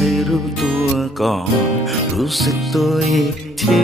ได้รู้ตัวก่อน รู้สึกตัวอีกที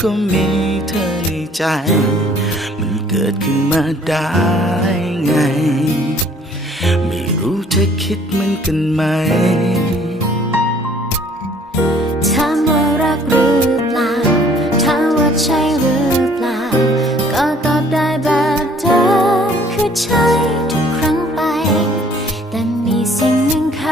ก็มีเธอในใจ มันเกิดขึ้นมาได้ไง ไม่รู้จะคิดเหมือนกันไหม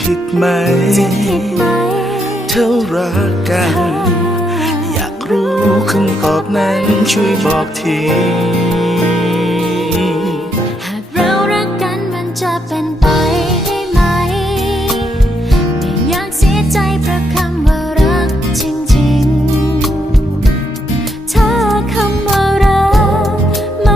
ผิดไหมจะผิดไหม เท่ารักกัน อยากรู้คำตอบนั้นช่วยบอกที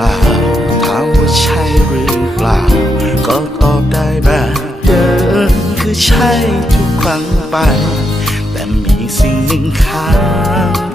ล่า ถามว่าใช่หรือเปล่า ก็ตอบได้แบบเดิมคือใช่ทุกครั้งไป แต่มีสิ่งหนึ่งค้าง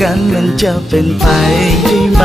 กันมันจะเป็นไปได้ไหม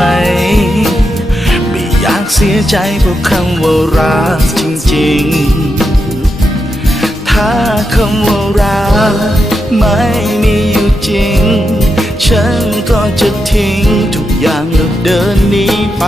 ไม่อยากเสียใจเพราะคำว่ารักจริงๆ ถ้าคำว่ารักไม่มีอยู่จริง ฉันก็จะทิ้งทุกอย่างแล้วเดินหนีไป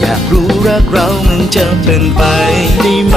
อยากรู้รักเรามันจะเป็นไปได้ไหม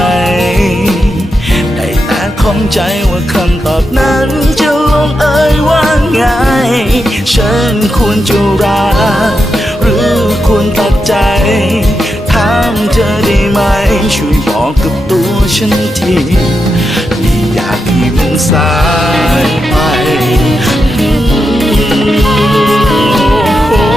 ได้แต่ข้องใจว่าคำตอบนั้น ควรจะรักหรือควรตัดใจ ถามเธอได้ไหม ช่วยบอกกับตัวฉันทีไม่อยากให้มันสาย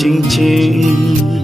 จริง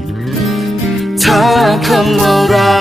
ๆ ถ้าคำว่ารั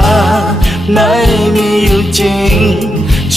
กไม่มีอยู่จริง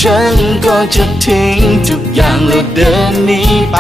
ฉันก็จะทิ้งทุกอย่างแล้วเดินหนีไป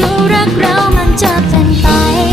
รู้รักเรามันจะเป็นไป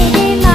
ได้ไหม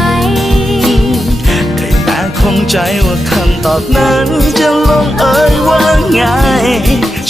ได้แต่คงใจว่าคำตอบนั้นจะลงเอยว่าไง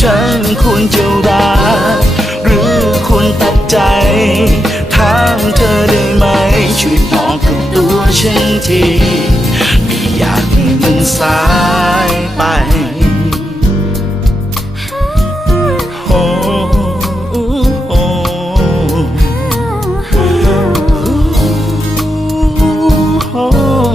ฉันควรจะรัก